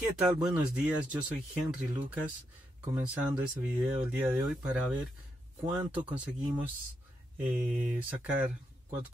¿Qué tal? Buenos días, yo soy Henry Lucas, comenzando este video el día de hoy para ver cuánto conseguimos eh, sacar, cuánto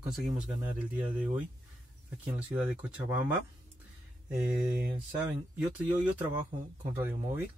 conseguimos, ganar el día de hoy aquí en la ciudad de Cochabamba. Eh, Saben, yo, yo, yo trabajo con radio móvil,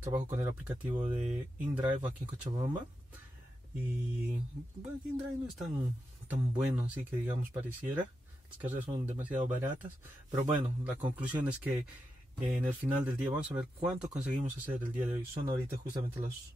trabajo con el aplicativo de InDrive aquí en Cochabamba y bueno, InDrive no es tan, tan bueno, así que digamos pareciera las carreras son demasiado baratas. Pero bueno, la conclusión es que en el final del día vamos a ver cuánto conseguimos hacer el día de hoy. Son ahorita justamente las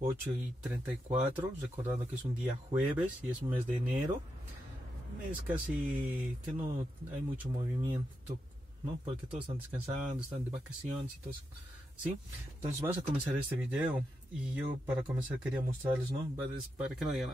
8 y 34, recordando que es un día jueves y es un mes de enero. mes casi que no hay mucho movimiento, ¿no? Porque todos están descansando, están de vacaciones y todo eso. ¿Sí? Entonces vamos a comenzar este video y yo para comenzar quería mostrarles, ¿no? Para que no digan,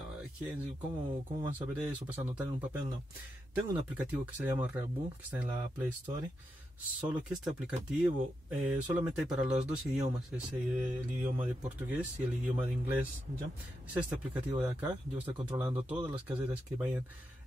¿cómo, cómo van a saber eso? Pasando tal en un papel, no. Tengo un aplicativo que se llama Rabu, que está en la Play Store. Solo que este aplicativo eh, solamente hay para los dos idiomas, es el, idioma de portugués y el idioma de inglés. ¿ya? Es este aplicativo de acá. Yo estoy controlando todas las carreras que vayan,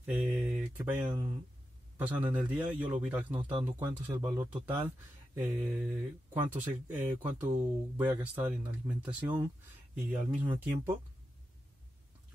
eh, que vayan pasando en el día. Yo lo voy anotando cuánto es el valor total, eh, cuánto, se, cuánto voy a gastar en alimentación y al mismo tiempo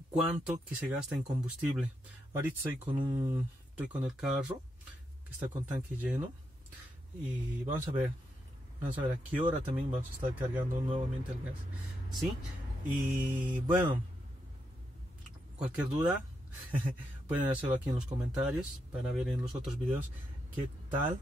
cuánto que se gasta en combustible. Ahorita estoy con un estoy con el carro que está con tanque lleno y vamos a ver vamos a ver a qué hora también vamos a estar cargando nuevamente el gas sí y bueno cualquier duda pueden hacerlo aquí en los comentarios para ver en los otros videos qué tal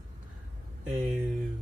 eh,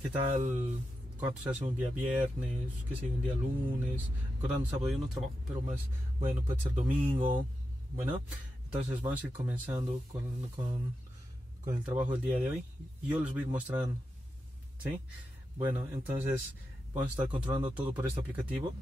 qué tal cuánto se hace un día viernes qué sé un día lunes acordando sábado yo no trabajo pero más bueno puede ser domingo bueno entonces vamos a ir comenzando con, con, con, el trabajo del día de hoy. Yo les voy a ir mostrando. ¿sí? Bueno, entonces vamos a estar controlando todo por este aplicativo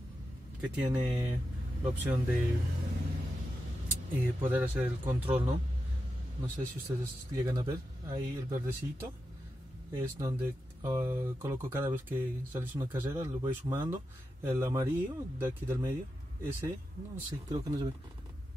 que tiene la opción de eh, poder hacer el control, ¿no? No sé si ustedes llegan a ver. Ahí el verdecito es donde uh, coloco cada vez que sale una carrera, lo voy sumando. El amarillo de aquí del medio, ese, no sé, creo que no se ve.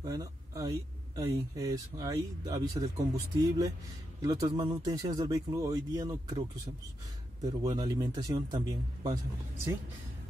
Bueno, ahí ahí es ahí avisa del combustible. Y las otras manutenciones del vehículo hoy día no creo que usemos. Pero bueno alimentación también ver sí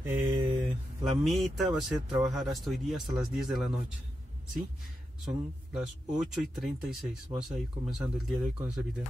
eh, la meta va a ser trabajar hasta hoy día hasta las 10 de la noche sí son las 8 y 36 vamos a ir comenzando el día de hoy con ese video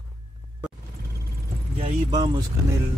y ahí vamos con el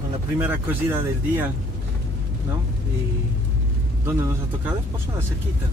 con la primera cosida del día ¿no? y donde nos ha tocado es por zona cerquita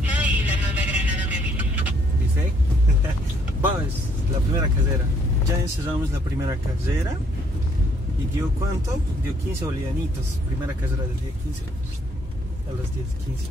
Vamos, la primera casera. Ya encerramos la primera casera. ¿Y dio cuánto? Dio 15 bolivianitos. Primera casera del día 15. A las 10, 15.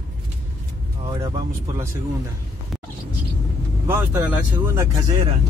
Ahora vamos por la segunda. Vamos para la segunda casera.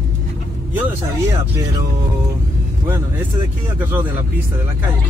Yo lo sabía, pero bueno, este de aquí agarró de la pista, de la calle.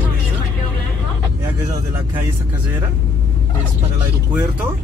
He agarrado de la calle esta casera. Es para el aeropuerto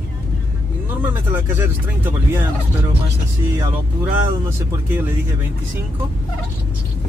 normalmente la casera es 30 bolivianos, pero más así a lo apurado, no sé por qué le dije 25.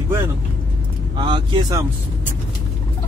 Y bueno, aquí estamos.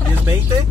10, 20.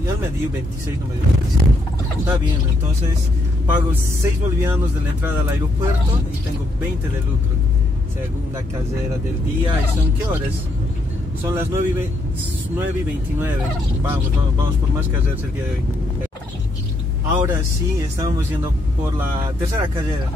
Y él me dio 26, no me dio 25. Está bien, entonces pago 6 bolivianos de la entrada al aeropuerto y tengo 20 de lucro. Segunda casera del día. ¿Y son qué horas? Son las 9 y, 9 y 29. Vamos, vamos, vamos por más caseras el día de hoy. Ahora sí, estamos yendo por la tercera carrera,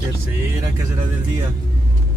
tercera carrera del día.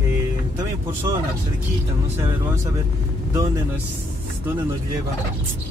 Eh, también por zona, cerquita, no sé, a ver, vamos a ver dónde nos, dónde nos lleva,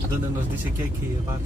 dónde nos dice que hay que llevar.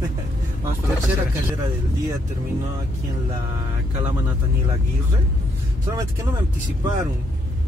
vamos por la tercera carrera del día, terminó aquí en la Calama Natanil Aguirre. Solamente que no me anticiparon,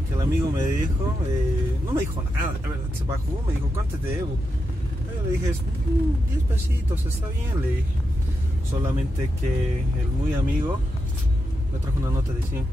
que el amigo me dijo, eh, no me dijo nada, la verdad, se bajó, me dijo, ¿cuánto te debo? Yo le dije, 10 mm, pesitos, está bien, le dije. Solamente que el muy amigo me trajo una nota de 100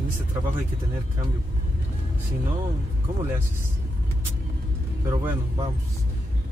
en este trabajo hay que tener cambio. Si no, ¿cómo le haces? pero bueno, vamos.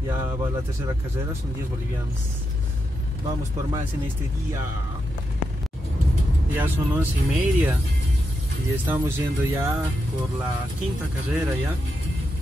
Ya va la tercera carrera, son 10 bolivianos. Vamos por más en este día. Ya son 11 y media y estamos yendo ya por la quinta carrera ya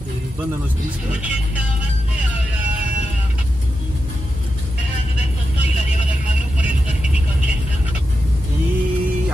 y donde nos dice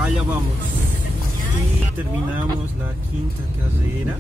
allá vamos. Y terminamos la quinta carrera.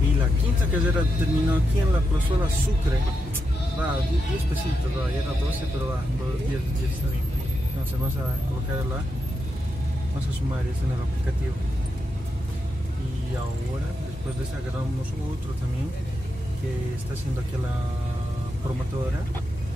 Y la quinta carrera terminó aquí en la plazuela Sucre. Va, 10 pesitos, va, era 12, pero va, 10, 10 está bien. Entonces vamos a colocarla, vamos a sumar eso en el aplicativo. Y ahora, después de eso, agarramos otro también que está haciendo aquí la promotora,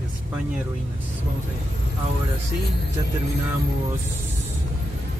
España Heroínas. Vamos a. Ahora sí, ya terminamos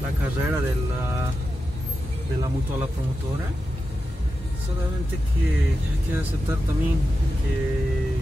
la carrera de la, de la mutua promotora solamente que hay que aceptar también que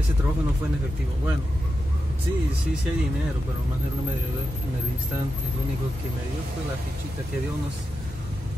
ese trabajo no fue en efectivo. Bueno, sí, sí, sí hay dinero, pero más no instante. Lo único que me dio fue la fichita que dio unos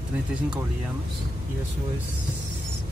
35 bolivianos y eso es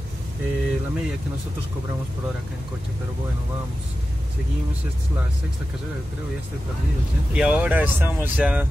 eh, la media que nosotros cobramos por hora acá en coche. Pero bueno, vamos, seguimos. Esta es la sexta carrera, creo, ya estoy perdido. Y ahora estamos ya,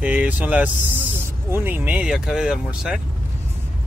eh, son las una y media, acabé de almorzar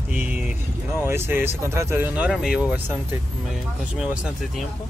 y no, ese, ese contrato de una hora me llevó bastante, me consumió bastante tiempo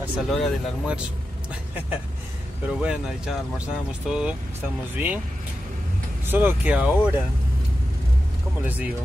hasta la hora del almuerzo. Pero bueno, ya almorzamos todo, estamos bien. Solo que ahora, ¿cómo les digo?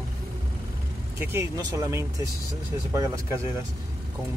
Que aquí no solamente se, se pagan las carreras con,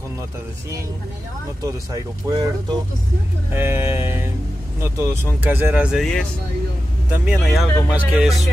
con notas de 100, no todo es aeropuerto, eh, no todos son carreras de 10. También hay algo más que eso.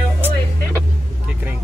¿Qué creen?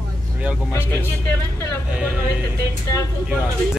algo más que eso. Eh,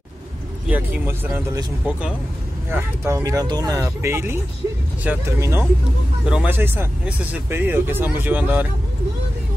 y aquí mostrándoles un poco, estaba mirando una peli, ya terminó, pero más ahí está, ese es el pedido que estamos llevando ahora.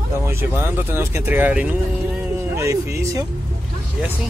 Estamos llevando, tenemos que entregar en un edificio y así.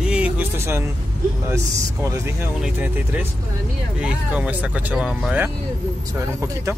y justo son las, como les dije, 1 y 33. Y como está Cochabamba, ¿ya? A ver un poquito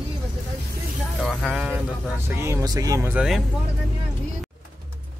trabajando, seguimos, seguimos, ¿vale?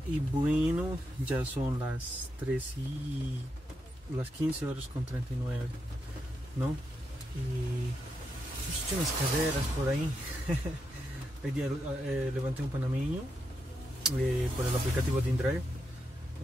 Y bueno, ya son las 3 y las 15 horas con 39, ¿no? Y hemos hecho unas carreras por ahí. Hoy día eh, levanté un panameño eh, por el aplicativo de InDrive.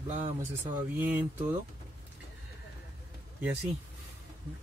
Hablamos, estaba bien todo. Y así.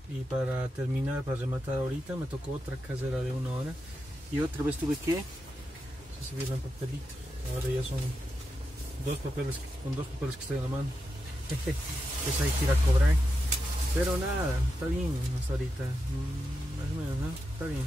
Y para terminar, para rematar ahorita, me tocó otra carrera de una hora y otra vez tuve que subir el papelito ahora ya son dos papeles con dos papeles que estoy en la mano es hay que ir a cobrar. Pero nada está bien hasta ahorita. Mm, más o menos ¿no? está bien.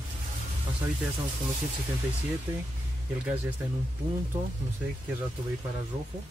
Hasta ahorita ya estamos con los 177 el gas ya está en un punto. No sé qué rato va a ir para rojo.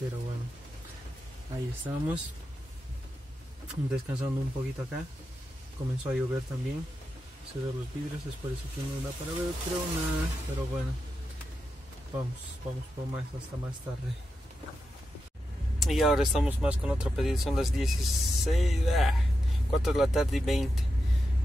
Pero bueno ahí estamos. Descansando un poquito acá. Comenzó a llover también. Cerrar los vidrios, es por eso que no da para ver, creo nada, pero bueno, vamos, vamos por más hasta más tarde. Y ahora estamos más con otro pedido, son las 16, 4 ah, de la tarde y 20.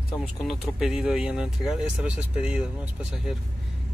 Estamos con otro pedido y en a entregar, esta vez es pedido, no es pasajero.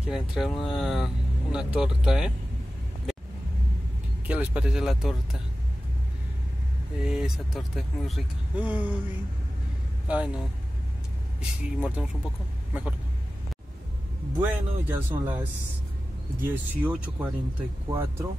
Quiere entregar una, una torta, ¿eh? ¿Qué les parece la torta? Esa torta es muy rica. Ay no. Y si mordemos un poco, mejor. Bueno, ya son las 18.44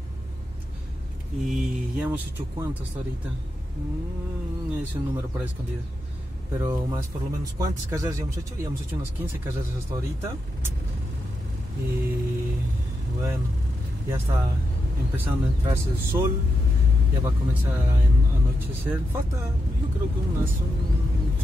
y ya hemos hecho cuánto hasta ahorita. Mm, es un número para escondida. Pero más por lo menos cuántas carreras ya hemos hecho. Ya hemos hecho unas 15 carreras hasta ahorita. Y bueno, ya está empezando a entrarse el sol. Ya va a comenzar a anochecer. Falta, yo creo que unas...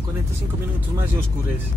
45 minutos más y oscurece.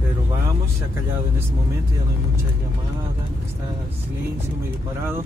Pero vamos, se ha callado en este momento, ya no hay mucha llamada, está silencio, medio parado.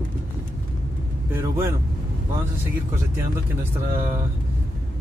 Pero bueno, vamos a seguir coseteando que nuestra.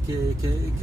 que, que,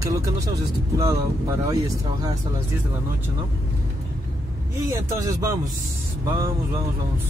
que, lo que nos hemos estipulado para hoy es trabajar hasta las 10 de la noche, ¿no? Y entonces vamos, vamos, vamos, vamos.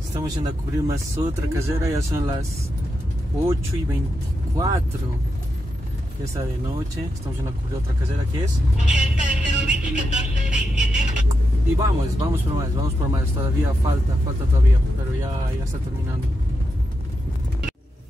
Estamos yendo a cubrir más otra casera, ya son las 8 y 24 ya está de noche, estamos en la cubrir otra casera que es. Y vamos, vamos por más, vamos por más, todavía falta, falta todavía, pero ya, ya está terminando.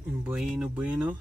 Bueno, bueno,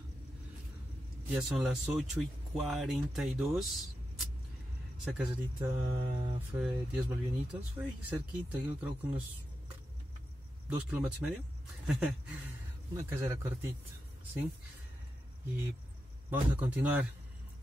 ya son las 8 y 42. Esa caserita fue 10 bolivianitos, fue cerquita, yo creo que unos 2 kilómetros y medio. Una casera cortita, ¿sí? Y Vamos a continuar.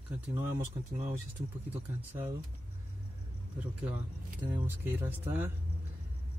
Continuamos, continuamos. Estoy un poquito cansado. Pero que va. Tenemos que ir hasta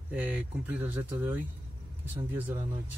eh, cumplir el reto de hoy, que son 10 de la noche.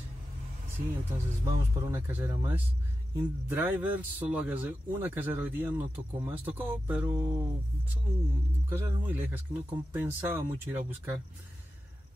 Sí, entonces vamos por una carrera más. En driver solo agarré una carrera hoy día, no tocó más. Tocó, pero son carreras muy lejas que no compensaba mucho ir a buscar.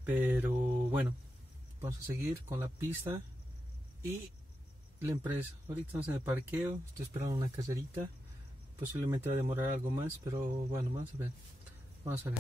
Pero bueno, vamos a seguir con la pista y la empresa. Ahorita estamos en el parqueo, estoy esperando una carrerita. Posiblemente va a demorar algo más, pero bueno, vamos a ver. Vamos a ver.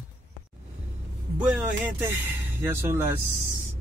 Bueno, gente, ya son las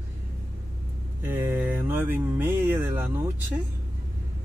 eh, nueve y media de la noche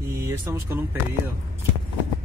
y estamos con un pedido.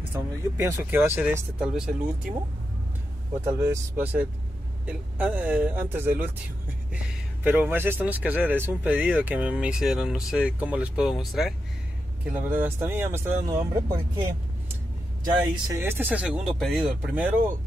Estamos, yo pienso que va a ser este, tal vez el último, o tal vez va a ser el ah, eh, antes del último. Pero más esto no es carrera, es un pedido que me, me, hicieron, no sé cómo les puedo mostrar. Que la verdad hasta a mí ya me está dando hambre porque ya hice, este es el segundo pedido. El primero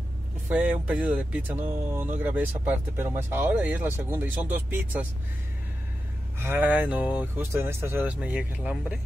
fue un pedido de pizza, no, no grabé esa parte, pero más ahora y es la segunda y son dos pizzas. Ay, no, justo en estas horas me llega el hambre.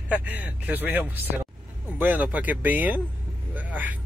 Les voy a mostrar. Bueno, para que vean,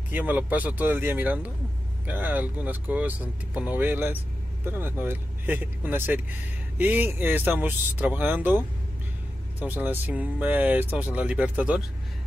aquí yo me lo paso todo el día mirando. Ah, algunas cosas, tipo novelas, pero no es novela, una serie. Y eh, estamos trabajando, estamos en, la, eh, estamos en la Libertador.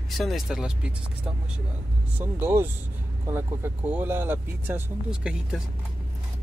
Y son estas las pizzas que estamos llevando. Son dos, con la Coca-Cola, la pizza, son dos cajitas.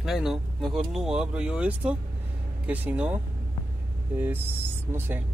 Ay, no, mejor no abro yo esto, que si no es, no sé,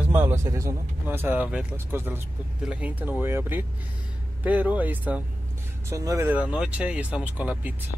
es malo hacer eso, ¿no? No vas a ver las cosas de, la gente, no voy a abrir. Pero ahí está. Son 9 de la noche y estamos con la pizza.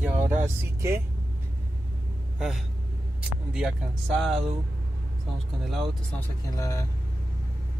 Y ahora sí que... Ah, un día cansado. Estamos con el auto, estamos aquí en la,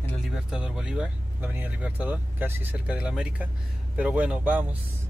en la Libertador Bolívar, avenida Libertador, casi cerca de la América. Pero bueno, vamos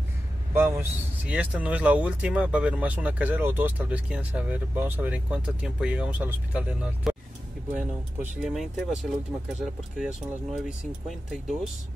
Vamos, si esta no es la última, va a haber más una carrera o dos, tal vez quieren saber. Vamos a ver en cuánto tiempo llegamos al Hospital del Norte. Y bueno, posiblemente va a ser la última carrera porque ya son las 9 y 52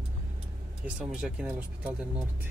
y estamos ya aquí en el Hospital del Norte.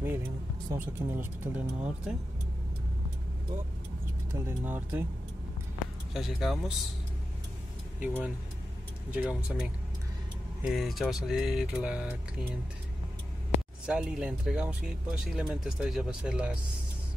Miren, estamos aquí en el Hospital del Norte. Oh, Hospital del Norte. Ya llegamos. Y bueno, llegamos también. Eh, ya va a salir la cliente y la entregamos y posiblemente esta ya va a ser las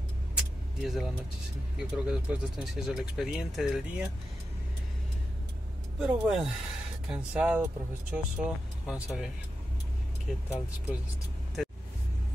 10 de la noche. ¿sí? Yo creo que después de esto es el expediente del día. Pero bueno, cansado, provechoso. Vamos a ver qué tal después de esto.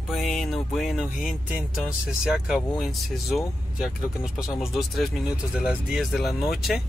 Bueno, bueno gente, entonces se acabó en CESO. Ya creo que nos pasamos 2-3 minutos de las 10 de la noche.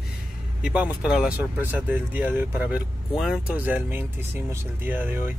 Y vamos para la sorpresa del día de hoy para ver cuánto realmente hicimos el día de hoy.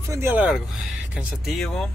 Fue un día largo, cansativo,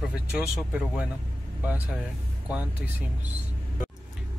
provechoso, pero bueno, vamos a ver cuánto hicimos.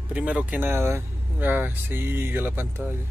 Primero que nada, ah, sigue la pantalla.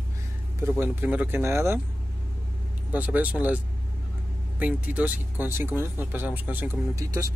Pero bueno, primero que nada, vamos a ver, son las 22 y con 5 minutos, nos pasamos con 5 minutitos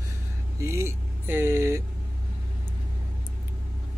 y eh,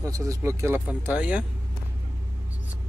vamos a desbloquear la pantalla.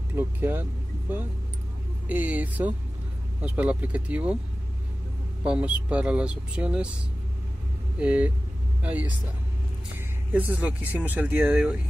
Desbloquear, eso, vamos para el aplicativo. Vamos para las opciones. Eh, ahí está. Eso es lo que hicimos el día de hoy.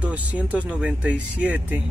297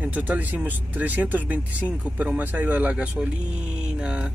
en total hicimos 325 pero más ahí va la gasolina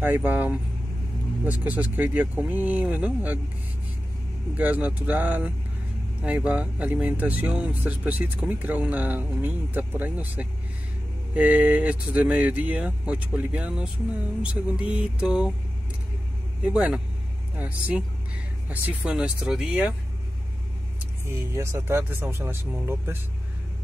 ahí va las cosas que hoy día comimos ¿no? gas natural ahí va alimentación tres pesitos. Comí creo una humita por ahí no sé eh, esto es de mediodía, 8 bolivianos, un segundito. Y bueno, así, así fue nuestro día. Y ya esta tarde estamos en la Simón López.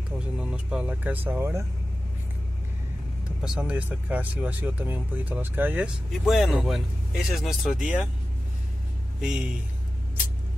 Estamos yéndonos para la casa ahora. Está pasando y está casi vacío también un poquito las calles. Y bueno, bueno, ese es nuestro día. Y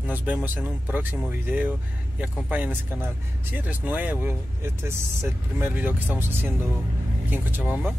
nos vemos en un próximo video y acompañen este canal. Si eres nuevo, este es el primer video que estamos haciendo aquí en Cochabamba.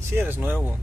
Si eres nuevo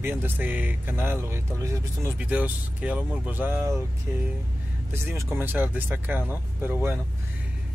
viendo este canal o tal vez has visto unos videos que ya lo hemos borrado, que decidimos comenzar desde acá, ¿no? Pero bueno,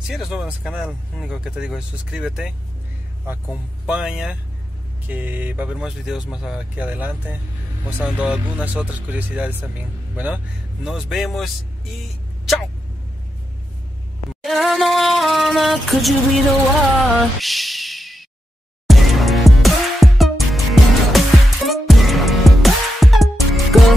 si eres nuevo en este canal, lo único que te digo es suscríbete, acompaña, que va a haber más videos más aquí adelante, mostrando algunas otras curiosidades también. Bueno, nos vemos y turn the warm up, could you be the one?